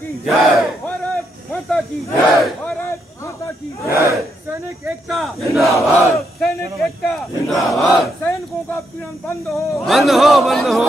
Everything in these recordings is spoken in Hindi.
की जय। भारत माता की जय। भारत माता की जय। सैनिक एकता। जिंदाबाद। सैनिक एकता। जिंदाबाद। सैनिकों का उत्पीड़न बंद हो। बंद हो बंद हो।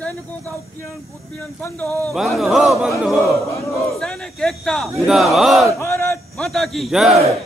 सैनिकों का उत्पीड़न उत्पीड़न बंद हो। बंद हो बंद हो। सैनिक एकता। जिंदाबाद। भारत माता की जय।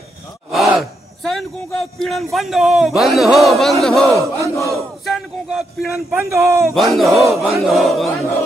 सैनिकों का उत्पीड़न बंद हो। बंद हो बंद हो। सैनिकों का उत्पीड़न बंद हो। बंद हो बंद हो बंद हो।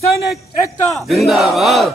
सैनिक एकता। जिंदाबाद।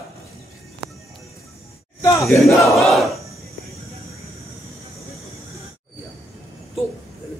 एकता। तो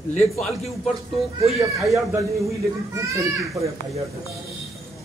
लेखपाल के ऊपर तो कोई एफआईआर दर्ज नहीं हुई लेकिन पूर्व सैनिक के ऊपर एफआईआर दर्ज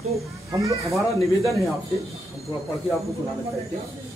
तो हम हमारा निवेदन है आपसे हम थोड़ा पढ़ के आपको सुनाना चाहते हैं।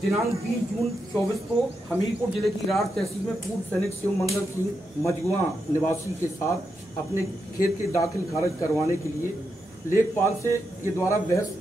दिनांक 20 जून 24 को हमीरपुर ज़िले की राठ तहसील में पूर्व सैनिक शिव मंगल सिंह मजगुआ निवासी के साथ अपने खेत के दाखिल खारिज करवाने के लिए लेखपाल से के द्वारा बहस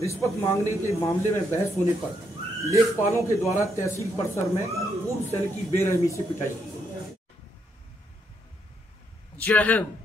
रिश्वत मांगने के मामले में बहस होने पर लेखपालों के द्वारा तहसील परिसर में पूर्व सैनिक की बेरहमी से पिटाई जय हिंद।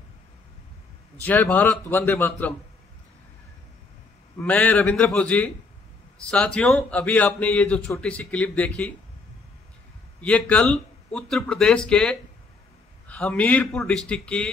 जय भारत, वंदे मातरम। मैं रविंद्र फौजी साथियों, अभी आपने ये जो छोटी सी क्लिप देखी, ये कल उत्तर प्रदेश के हमीरपुर डिस्ट्रिक्ट की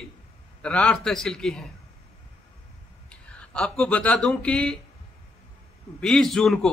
राठ तहसील की है। आपको बता दूँ कि 20 जून को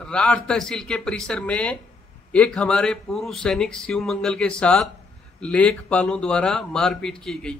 राठ तहसील के परिसर में एक हमारे पूर्व सैनिक शिव मंगल के साथ लेखपालों द्वारा मारपीट की गई।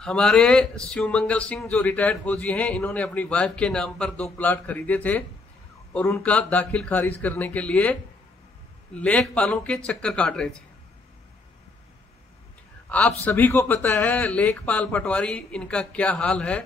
हमारे शिवमंगल सिंह जो रिटायर्ड फौजी हैं, इन्होंने अपनी वाइफ के नाम पर दो प्लाट खरीदे थे और उनका दाखिल खारिज करने के लिए लेखपालों के चक्कर काट रहे थे। आप सभी को पता है लेखपाल पटवारी इनका क्या हाल है?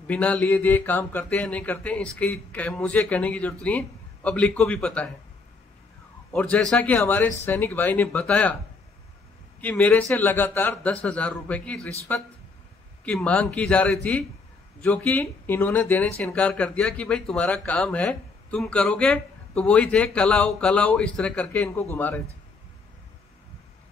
बिना लिए दिए काम करते हैं नहीं करते हैं इसकी कह, मुझे कहने की ज़रूरत नहीं है पब्लिक को भी पता है। और जैसा कि हमारे सैनिक भाई ने बताया कि मेरे से लगातार दस हज़ार रुपए की रिश्वत की मांग की जा रही थी जो कि इन्होंने देने से इनकार कर दिया कि भाई तुम्हारा काम है तुम करोगे तो वही थे कल आओ कल आओ इस तरह करके इनको घुमा रहे थे।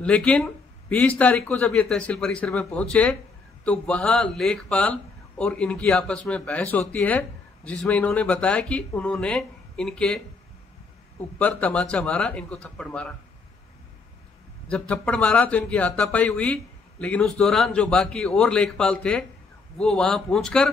लेकिन 20 तारीख को जब ये तहसील परिसर में पहुँचे तो वहाँ लेखपाल और इनकी आपस में बहस होती है, जिसमें इन्होंने बताया कि उन्होंने इनके ऊपर तमाचा मारा, इनको थप्पड़ मारा। जब थप्पड़ मारा तो इनकी हाथापाई हुई, लेकिन उस दौरान जो बाकी और लेखपाल थे, वो वहाँ पहुंचकर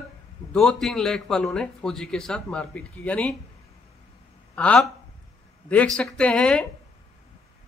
दो तीन लेखपालों ने फौजी के साथ मारपीट की। यानी आप देख सकते हैं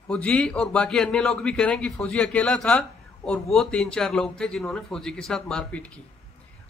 फौजी और बाकी अन्य लोग भी कह रहे हैं कि फौजी अकेला था और वो तीन चार लोग थे जिन्होंने फौजी के साथ मारपीट की।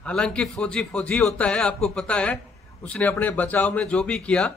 हालाँकि फौजी फौजी होता है, आपको पता है, उसने अपने बचाव में जो भी किया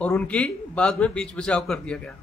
और उनकी बाद में बीच बचाव कर दिया गया।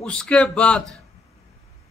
उसके बाद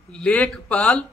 लेखपाल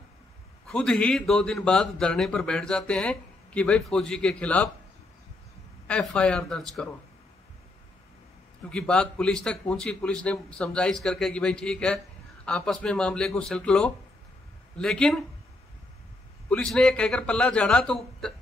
खुद ही दो दिन बाद धरने पर बैठ जाते हैं कि भाई फौजी के खिलाफ एफआईआर दर्ज करो। क्योंकि बात पुलिस तक पहुँची, पुलिस ने समझाइश करके कि भाई ठीक है, आपस में मामले को सिलट लो। लेकिन पुलिस ने कहकर पल्ला झाड़ा तो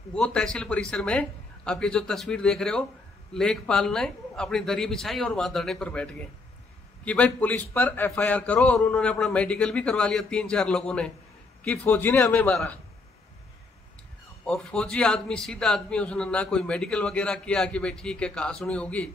वो तहसील परिसर में आप ये जो तस्वीर देख रहे हो लेखपाल ने अपनी दरी बिछाई और वहाँ धरने पर बैठ गए कि भाई पुलिस पर एफआईआर करो और उन्होंने अपना मेडिकल भी करवा लिया तीन चार लोगों ने कि फौजी ने हमें मारा। और फौजी आदमी, सीधा आदमी, उसने ना कोई मेडिकल वगैरह किया कि भाई ठीक है कहा सुनी होगी।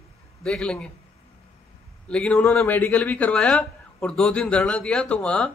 देख लेंगे। लेकिन उन्होंने मेडिकल भी करवाया और दो दिन धरना दिया तो वहाँ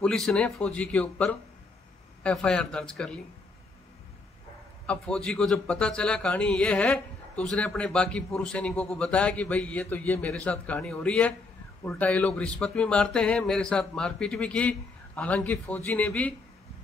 पुलिस ने फौजी के ऊपर एफआईआर दर्ज कर ली। अब फौजी को जब पता चला कहानी ये है तो उसने अपने बाकी पूर्व सैनिकों को बताया कि भाई ये तो ये मेरे साथ कहानी हो रही है। उल्टा ये लोग रिश्वत भी मारते हैं, मेरे साथ मारपीट भी की। हालाँकि फौजी ने भी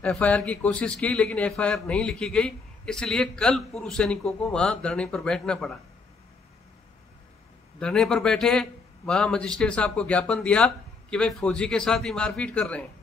एफआईआर की कोशिश की, लेकिन एफआईआर नहीं लिखी गई। इसलिए कल पूर्व सैनिकों को वहाँ धरने पर बैठना पड़ा। धरने पर बैठे, वहाँ मजिस्ट्रेट साहब को ज्ञापन दिया कि भाई फौजी के साथ ही मारपीट कर रहे हैं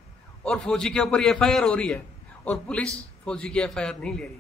और फौजी के ऊपर एफआईआर हो रही है और पुलिस फौजी की एफआईआर नहीं ले रही।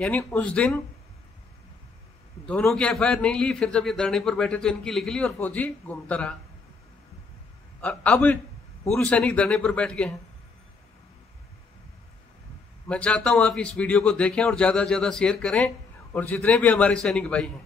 यानी उस दिन दोनों की एफआईआर नहीं ली, फिर जब ये धरने पर बैठे तो इनकी लिख ली और फौजी घूमता रहा। और अब पूर्व सैनिक धरने पर बैठ गए हैं। मैं चाहता हूँ आप इस वीडियो को देखें और ज़्यादा से ज़्यादा शेयर करें और जितने भी हमारे सैनिक भाई हैं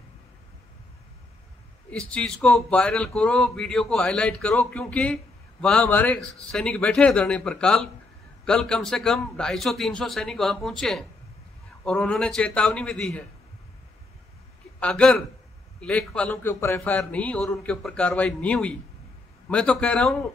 इस चीज़ को वायरल करो, वीडियो को हाईलाइट करो, क्योंकि वहाँ हमारे सैनिक बैठे हैं धरने पर। कल कल कम से कम 250-300 सैनिक वहाँ पहुँचे हैं और उन्होंने चेतावनी भी दी है कि अगर लेखपालों के ऊपर एफआईआर नहीं और उनके ऊपर कार्रवाई नहीं हुई, मैं तो कह रहा हूँ,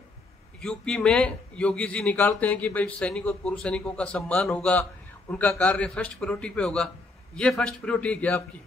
यूपी में योगी जी निकालते हैं कि भाई सैनिक और पूर्व सैनिकों का सम्मान होगा, उनका कार्य फ़र्स्ट प्रायोरिटी पे होगा। ये फ़र्स्ट प्रायोरिटी है आपकी।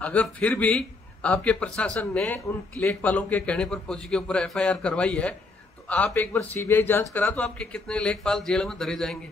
अगर फिर भी आपके प्रशासन ने उन लेखपालों के कहने पर फौजी के ऊपर एफआईआर करवाई है तो आप एक बार सीबीआई जाँच करा तो आपके कितने लेखपाल जेल में धरे जाएँगे।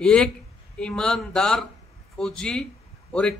एक ईमानदार फौजी और एक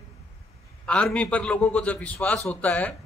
आर्मी पर लोगों को जब विश्वास होता है,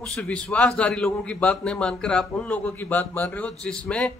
उस विश्वासधारी लोगों की बात नहीं मानकर आप उन लोगों की बात मान रहे हो जिसमें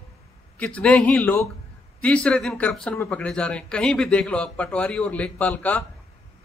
कितने ही लोग तीसरे दिन करप्शन में पकड़े जा रहे हैं। कहीं भी देख लो आप, पटवारी और लेखपाल का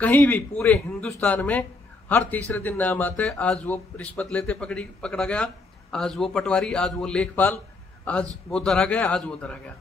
कहीं भी पूरे हिंदुस्तान में हर तीसरे दिन नाम आता है। आज वो रिश्वत लेते पकड़ी, पकड़ा गया। आज वो पटवारी, आज वो लेखपाल, आज वो धरा गया, आज वो धरा गया।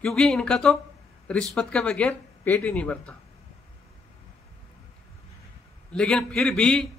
क्योंकि इनका तो रिश्वत के बगैर पेट ही नहीं भरता। लेकिन फिर भी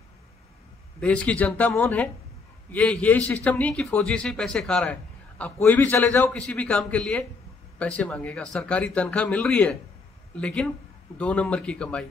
देश की जनता मौन है। ये ये सिस्टम नहीं कि फौजी से पैसे खा रहा है। आप कोई भी चले जाओ किसी भी काम के लिए, पैसे मांगेगा। सरकारी तनख्वाह मिल रही है, लेकिन दो नंबर की कमाई।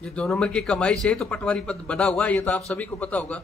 ये दो नंबर की कमाई से ही तो पटवारी पद बना हुआ ये तो आप सभी को पता होगा।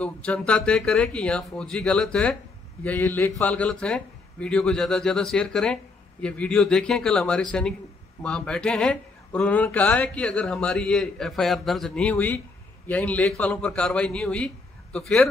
तो जनता तय करे कि यहाँ फौजी गलत है, या ये लेखपाल गलत है, वीडियो को ज़्यादा से ज़्यादा शेयर करें, ये वीडियो देखें, कल हमारे सैनिक वहाँ बैठे हैं, और उन्होंने कहा है कि अगर हमारी ये एफआईआर दर्ज नहीं हुई, या इन लेखपालों पर कार्रवाई नहीं हुई तो फिर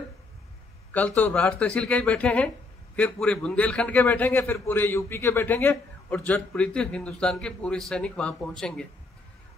कल तो राठ तहसील के ही बैठे हैं, फिर पूरे बुंदेलखंड के बैठेंगे, फिर पूरे यूपी के बैठेंगे, और जट प्रीति हिंदुस्तान के पूरे सैनिक वहाँ पहुँचेंगे।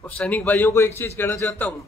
और सैनिक भाइयों को एक चीज़ कहना चाहता हूँ।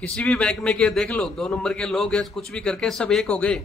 किसी भी महकमे के देख लो, दो नंबर के लोग हैं, कुछ भी करके सब एक हो गए।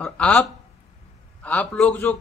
और आप आप लोग जो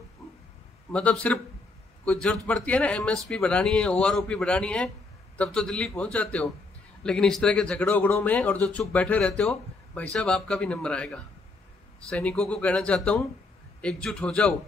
मतलब सिर्फ़ कोई ज़रूरत पड़ती है ना एमएसपी बढ़ानी है ओआरओपी बढ़ानी है, तब तो दिल्ली पहुँच जाते हो। लेकिन इस तरह के झगड़ों उगड़ों में और जो चुप बैठे रहते हो, भाई साहब, आपका भी नंबर आएगा। सैनिकों को कहना चाहता हूँ, एकजुट हो जाओ।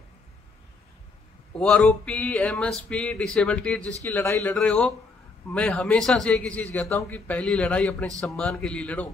ओआरओपी एमएसपी डिसेबिलिटी जिसकी लड़ाई लड़ रहे हो, मैं हमेशा से एक ही चीज़ कहता हूँ कि पहली लड़ाई अपने सम्मान के लिए लड़ो,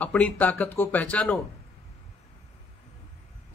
अपनी ताकत को पहचानो।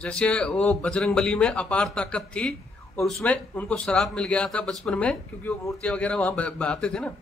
जैसे वो बजरंग बली में अपार ताकत थी और उसमें उनको शराब मिल गया था बचपन में, क्योंकि वो मूर्तियाँ वगैरह वहाँ बहाते थे ना,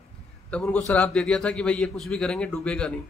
तब उनको शराब दे दिया था कि भाई ये कुछ भी करेंगे, डूबेगा नहीं।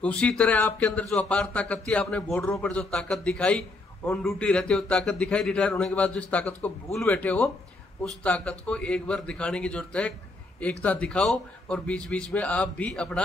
तो उसी तरह आपके अंदर जो अपार ताकत थी, आपने बॉर्डरों पर जो ताकत दिखाई ऑन ड्यूटी रहते हो, ताकत दिखाई रिटायर होने के बाद जिस ताकत को भूल बैठे हो, उस ताकत को एक बार दिखाने की ज़रूरत है, एकता दिखाओ, और बीच बीच में आप भी अपना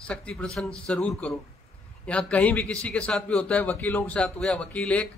शक्ति प्रदर्शन ज़रूर करो। यहाँ कहीं भी किसी के साथ भी होता है, वकीलों के साथ हुआ वकील एक,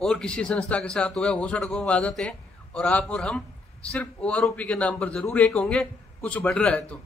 और किसी संस्था के साथ हुआ वो सड़कों में आ जाते हैं, और आप और हम सिर्फ़ ओआरओपी के नाम पर ज़रूर एक होंगे, कुछ बढ़ रहा है तो।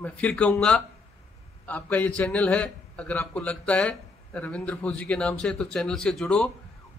मैं फिर कहूँगा, आपका ये चैनल है, अगर आपको लगता है रविंद्र फौजी के नाम से तो चैनल से जुड़ो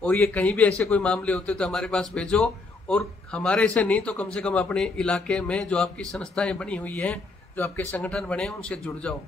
और ये कहीं भी ऐसे कोई मामले होते तो हमारे पास भेजो और हमारे से नहीं तो कम से कम अपने इलाके में जो आपकी संस्थाएँ बनी हुई हैं, जो आपके संगठन बने हैं, उनसे जुड़ जाओ।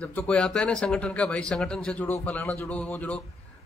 जब तो कोई आता है ना संगठन का, भाई संगठन से जुड़ो, फलाना जुड़ो, वो जुड़ो,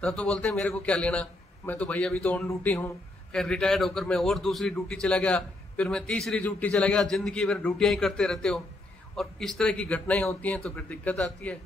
तब तो बोलते हैं, मेरे को क्या लेना? मैं तो भाई अभी तो ऑन ड्यूटी हूँ फिर रिटायर्ड होकर मैं और दूसरी ड्यूटी चला गया, फिर मैं तीसरी ड्यूटी चला गया, ज़िंदगी भर ड्यूटियाँ ही करते रहते हो। और इस तरह की घटनाएँ होती हैं तो फिर दिक्कत आती है।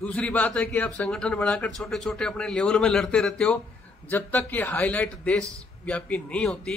दूसरी बात है कि आप संगठन बनाकर छोटे छोटे अपने लेवल में लड़ते रहते हो, जब तक ये हाईलाइट देश व्यापी नहीं होती,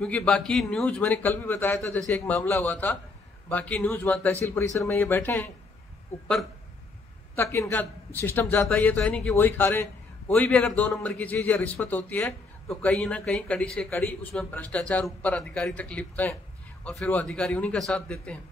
क्योंकि बाकी न्यूज़ मैंने कल भी बताया था, जैसे एक मामला हुआ था, बाकी न्यूज़ वहाँ तहसील परिसर में ये बैठे हैं, ऊपर तक इनका सिस्टम जाता है ये तो है नहीं कि वही खा रहे हैं। कोई भी अगर दो नंबर की चीज़ या रिश्वत होती है तो कहीं ना कहीं कड़ी से कड़ी उसमें भ्रष्टाचार ऊपर अधिकारी तक लिपत है और फिर वो अधिकारी उन्हीं का साथ देते हैं।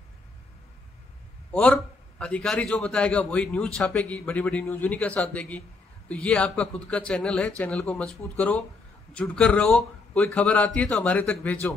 और अधिकारी जो बताएगा वही न्यूज़ छापेगी बड़ी बड़ी न्यूज़ उन्हीं का साथ देगी। तो ये आपका खुद का चैनल है, चैनल को मज़बूत करो, जुड़कर रहो, कोई खबर आती है तो हमारे तक भेजो,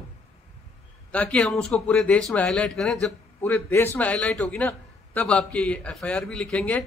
ताकि हम उसको पूरे देश में हाईलाइट करें। जब पूरे देश में हाईलाइट होगी ना, तब आपके एफ़ भी लिखेंगे।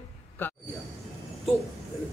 तो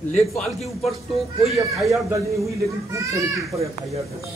लेखपाल के ऊपर तो कोई एफआईआर दर्ज नहीं हुई, लेकिन पूर्व सैनिक के ऊपर एफआईआर दर्ज।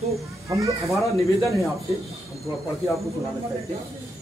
तो हम, हमारा निवेदन है आपसे, हम थोड़ा पढ़ के आपको सुनाना चाहते हैं।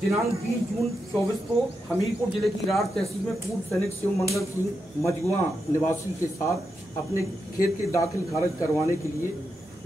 दिनांक 20 जून 24 को हमीरपुर ज़िले की रार तहसील में पूर्व सैनिक शिव मंगल सिंह मजगुआ निवासी के साथ अपने खेत के दाखिल खारिज करवाने के लिए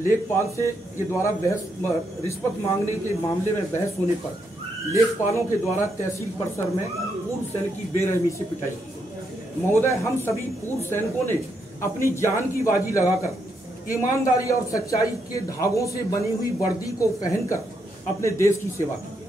लेखपाल से के द्वारा बहस रिश्वत मांगने के मामले में बहस होने पर लेखपालों के द्वारा तहसील परिसर में पूर्व सैनिक की बेरहमी से पिटाई। महोदय, हम सभी पूर्व सैनिकों ने अपनी जान की बाजी लगाकर, ईमानदारी और सच्चाई के धागों से बनी हुई वर्दी को पहनकर अपने देश की सेवा की।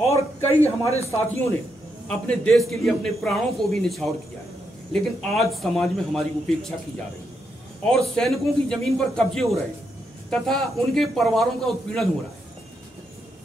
और कई हमारे साथियों ने अपने देश के लिए अपने प्राणों को भी निछावर किया है। लेकिन आज समाज में हमारी उपेक्षा की जा रही है और सैनिकों की ज़मीन पर कब्जे हो रहे हैं तथा उनके परिवारों का उत्पीड़न हो रहा है।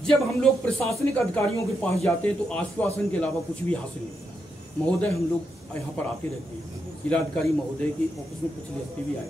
जब हम लोग प्रशासनिक अधिकारियों के पास जाते हैं तो आश्वासन के अलावा कुछ भी हासिल नहीं होता। महोदय, हम लोग यहाँ पर आते रहते हैं। जिलाधिकारी महोदय की ऑफ़िस में पिछले हफ़्ते भी आए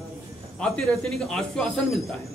आते रहते नहीं कि आश्वासन मिलता है।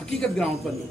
हकीकत ग्राउंड पर नहीं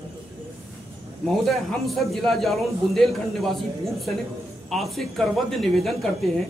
महोदय, हम सब जिला जालौन बुंदेलखंड निवासी पूर्व सैनिक आपसे करबद्ध निवेदन करते हैं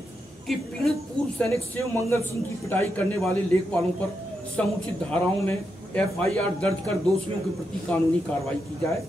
कि पीड़ित पूर्व सैनिक शिव मंगल सिंह की पिटाई करने वाले लेखपालों पर समुचित धाराओं में एफआईआर दर्ज कर दोषियों के प्रति कानूनी कार्रवाई की जाए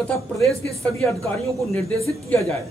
तथा प्रदेश के सभी अधिकारियों को निर्देशित किया जाए,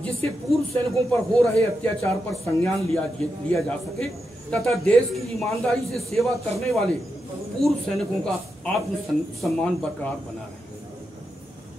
जिससे पूर्व सैनिकों पर हो रहे अत्याचार पर संज्ञान लिया लिया जा सके तथा देश की ईमानदारी से सेवा करने वाले पूर्व सैनिकों का आत्म सम्मान बरकरार बना रहे।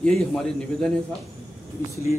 यही हमारे निवेदन है साहब। इसलिए